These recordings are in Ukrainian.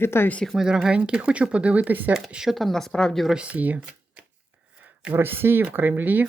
Вітаю всіх, мої дорогенькі. Хочу подивитися, що там насправді в Росії. В Росії, в Кремлі. Е,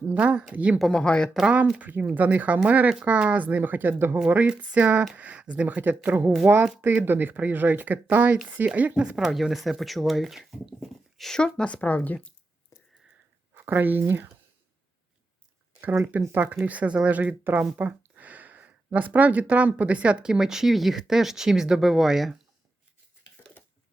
да, їм допомагає Трамп, їм до них Америка, з ними хочуть договоритися, з ними хочуть торгувати, до них приїжджають китайці. А як насправді вони себе почувають? Що насправді в країні? Король Пентаклі, все залежить від Трампа. Насправді Трамп по десятки мечів їх теж чимсь добиває.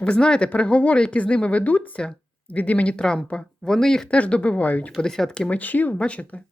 Ви знаєте, переговори, які з ними ведуться від імені Трампа, вони їх теж добивають по десятки мечів, бачите?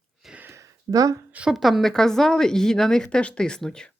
Да? Що б там не казали, і на них теж тиснуть.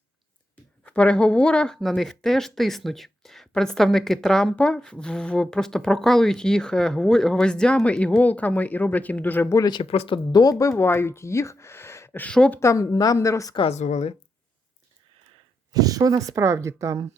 Переговорах на них теж тиснуть. Представники Трампа просто прокалують їх е, гво- гвоздями, іголками і роблять їм дуже боляче, просто добивають їх, щоб там нам не розказували. Що насправді там?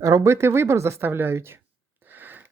Робити вибір заставляють.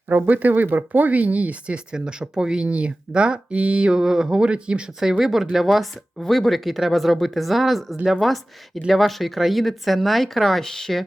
Робити вибір по війні, звісно, що по війні. Да? І е, говорять їм, що цей вибір для вас, вибір, який треба зробити зараз, для вас і для вашої країни, це найкраще, е,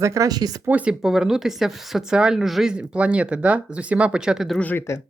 найкращий спосіб повернутися в соціальну життя планети, да? з усіма почати дружити.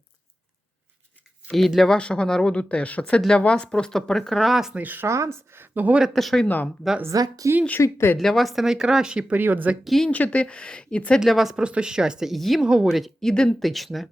І для вашого народу теж. Що це для вас просто прекрасний шанс. Ну, говорять те, що й нам. Да? Закінчуйте. Для вас це найкращий період закінчити, і це для вас просто щастя. Їм говорять ідентичне.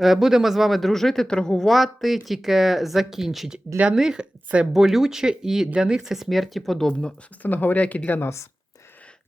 Е, Будемо з вами дружити, торгувати, тільки закінчить. Для них це болюче і для них це смерті подобно. Собственно говоря, як і для нас.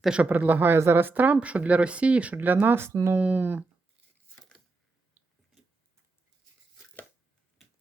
Те, що предлагає зараз Трамп, що для Росії, що для нас, ну.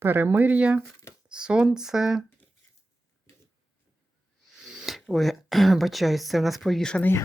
Перемир'я, сонце. Ой, бачаюсь, це у нас повішаний.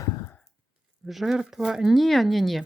Жертва. Ні, ні, ні.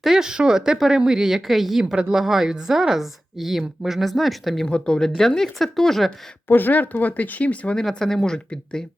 Те, що те перемир'я, яке їм предлагають зараз, їм, ми ж не знаємо, що там їм готовлять. Для них це теж пожертвувати чимсь, вони на це не можуть піти.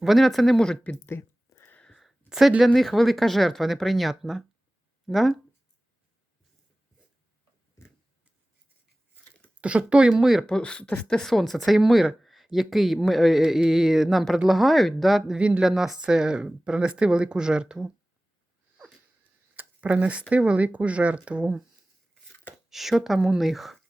Вони на це не можуть піти. Це для них велика жертва, неприйнятна. Да? То що той мир, те, сонце, цей мир, який ми, е, е, і нам предлагають, да, він для нас це принести велику жертву. Принести велику жертву. Що там у них?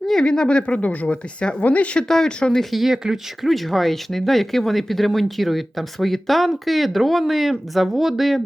Ні, війна буде продовжуватися. Вони вважають, що у них є ключ, ключ гаєчний, да, яким вони підремонтують там свої танки, дрони, заводи,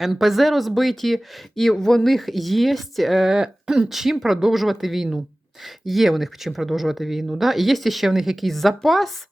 НПЗ розбиті, і в них є е, чим продовжувати війну. Є у них чим продовжувати війну. Да? Є ще в них якийсь запас,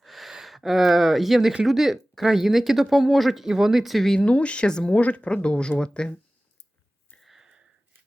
е, є в них люди, країни, які допоможуть, і вони цю війну ще зможуть продовжувати.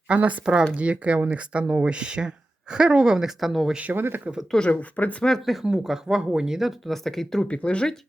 А насправді, яке у них становище? Херове в них становище. Вони так теж в предсмертних муках, в агонії. Да? Тут у нас такий трупік лежить.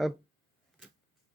е,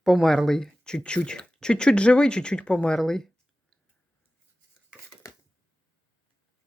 Померлий чуть-чуть. Чуть-чуть живий, чуть-чуть померлий.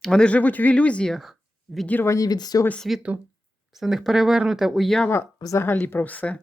Вони живуть в ілюзіях, відірвані від всього світу. Це в них перевернута уява взагалі про все.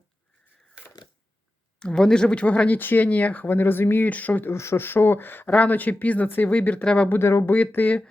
Вони живуть в ограниченнях, вони розуміють, що, що, що рано чи пізно цей вибір треба буде робити.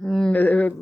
М, е,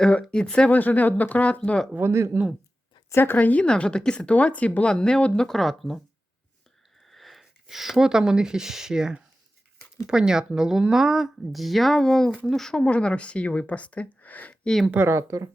е, І це вже неоднократно. Вони, ну, ця країна вже в такій ситуації була неоднократно. Що там у них іще? Ну, понятно, Луна, дьявол. Ну, що може на Росію випасти? І імператор.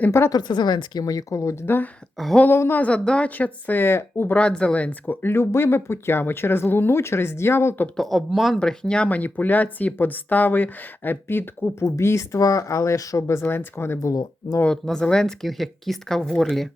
Імператор це Зеленський в моїй колоді. Да? Головна задача це убрати Зеленського любими путями через Луну, через дьявол, тобто обман, брехня, маніпуляції, подстави, е, підкуп, убійства, але щоб Зеленського не було. Ну, от на Зеленський як кістка в горлі.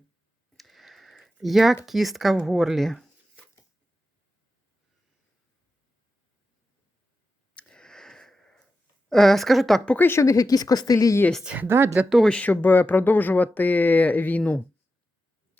Як кістка в горлі. Е, Скажу так, поки що в них якісь костелі є да, для того, щоб е, продовжувати війну,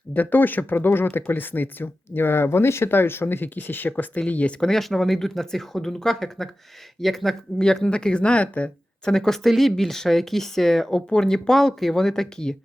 для того, щоб продовжувати колісницю. Е, Вони вважають, що в них якісь ще костелі є. Звісно, вони йдуть на цих ходунках, як на, як на, як на таких, знаєте, це не костелі більше, а якісь опорні палки, вони такі.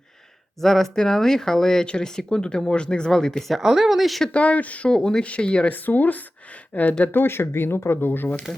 Зараз ти на них, але через секунду ти можеш з них звалитися. Але вони вважають, що у них ще є ресурс е, для того, щоб війну продовжувати.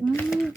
М,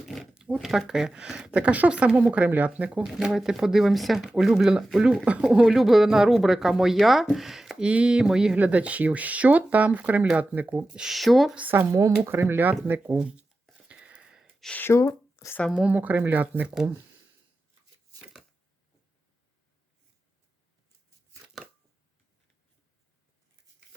От таке. Так, а що в самому кремлятнику? Давайте подивимося. Улюблена, улю, улюблена рубрика моя і моїх глядачів. Що там в кремлятнику? Що в самому кремлятнику? Що в самому кремлятнику?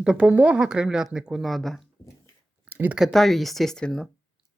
Допомога кремлятнику надо. Від Китаю, естественно.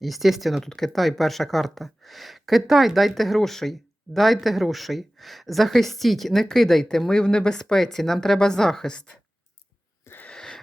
Естественно, тут Китай, перша карта. Китай, дайте грошей. Дайте грошей. Захистіть, не кидайте, ми в небезпеці, нам треба захист.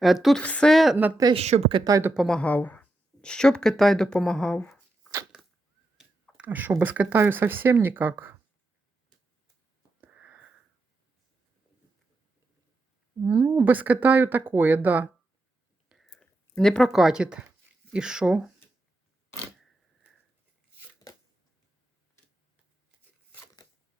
Е, Тут все на те, щоб Китай допомагав. Щоб Китай допомагав. А що, без Китаю зовсім ніяк? Ну, без Китаю такое, да. Не прокатить. І що?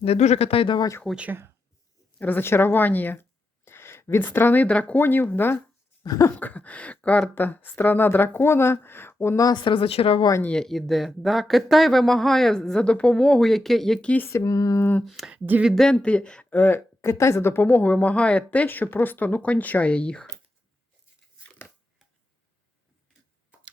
Не дуже Китай давати хоче. Розочарування. Від страни драконів, да? Карта Страна дракона. У нас розочарування іде. Да? Китай вимагає за допомогу яке, якісь м, дивіденди. Е, Китай за допомогу вимагає те, що просто ну, кончає їх.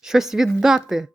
Щось віддати.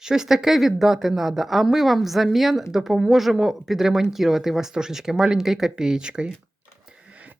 Щось таке віддати треба, а ми вам взамін допоможемо підремонтувати вас трошечки маленькою копеєчкою.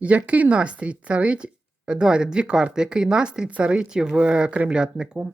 Який настрій царить? Давайте дві карти. Який настрій царить в кремлятнику?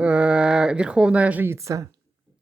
Е, Верховна жриця.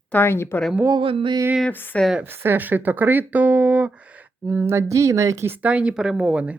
Тайні перемовини, все, все шито-крито, надії на якісь тайні перемовини.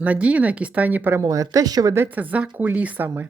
Надії на якісь тайні перемовини. Те, що ведеться за кулісами.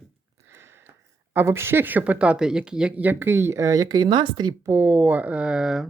А взагалі, якщо питати, як- як- який, е, який настрій по е,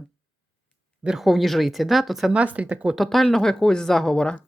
Верховній Жриці, да, то це настрій такого тотального якогось заговора.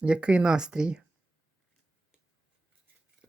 Який настрій?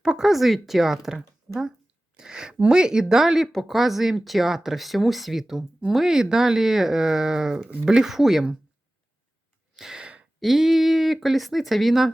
Показують театр. Да? Ми і далі показуємо театр всьому світу. Ми і далі е, бліфуємо. І колісниця війна.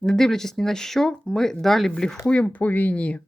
Не дивлячись ні на що, ми далі бліфуємо по війні.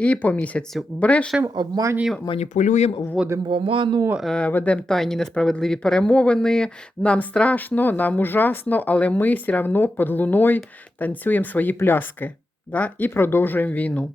І по місяцю брешемо, обманюємо, маніпулюємо, вводимо в оману, е, ведемо тайні несправедливі перемовини. Нам страшно, нам ужасно, але ми все одно під луною танцюємо свої пляски да? і продовжуємо війну.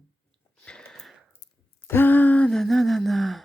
Та-на-на-на-на.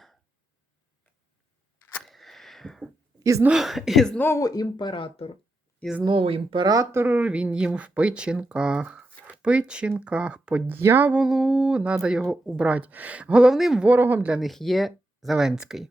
І знову, і знову імператор. І знову імператор, він їм в печінках. В. По дьяволу треба його убрати. Головним ворогом для них є Зеленський.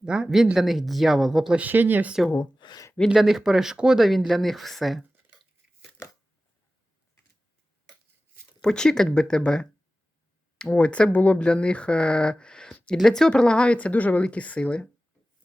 Да? Він для них дьявол, воплощення всього. Він для них перешкода, він для них все. Почікать би тебе. Ой, це було б для них. Е... І для цього прилагаються дуже великі сили.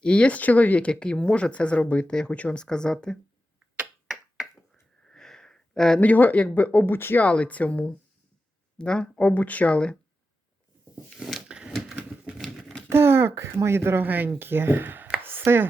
І є чоловік, який може це зробити, я хочу вам сказати. Е, ну, його якби обучали цьому. Да? Обучали. Так, мої дорогенькі, все.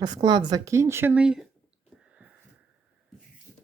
Розклад закінчений.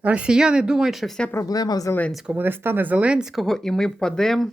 Росіяни думають, що вся проблема в Зеленському. Не стане Зеленського, і ми впадемо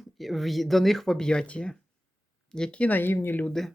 до них в об'яття. Які наївні люди.